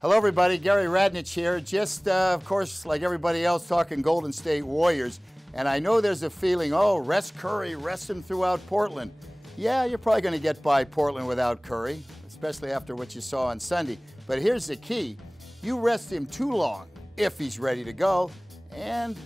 Hello, everybody. Gary Radnich here. Just, uh, of course, like everybody else, talking Golden State Warriors. And I know there's a feeling, oh, rest Curry, rest him throughout Portland. Yeah, you're probably going to get by Portland without Curry, especially after what you saw on Sunday. But here's the key you rest him too long if he's ready to go, and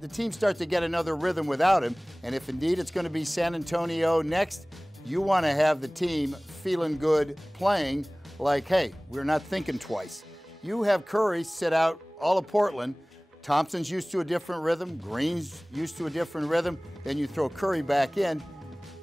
the team starts to get another rhythm without him. And if indeed it's going to be San Antonio next, you want to have the team feeling good playing like, hey, we're not thinking twice. You have Curry sit out all of Portland. Thompson's used to a different rhythm. Green's used to a different rhythm. Then you throw Curry back in,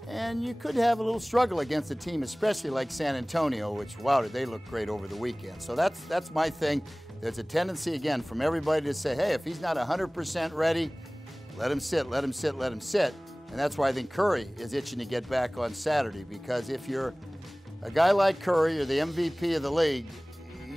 and you could have a little struggle against a team, especially like San Antonio, which, wow, did they look great over the weekend. So that's, that's my thing. There's a tendency, again, from everybody to say, hey, if he's not 100% ready, let him sit, let him sit, let him sit. And that's why I think Curry is itching to get back on Saturday because if you're a guy like Curry, you're the MVP of the league,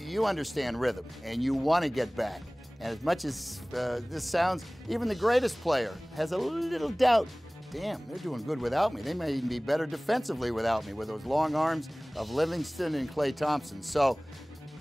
you understand rhythm and you want to get back. And as much as uh, this sounds, even the greatest player has a little doubt. Damn, they're doing good without me. They may even be better defensively without me with those long arms of Livingston and Klay Thompson. So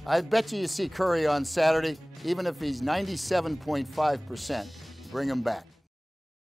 I bet you you see Curry on Saturday, even if he's 97.5%, bring him back.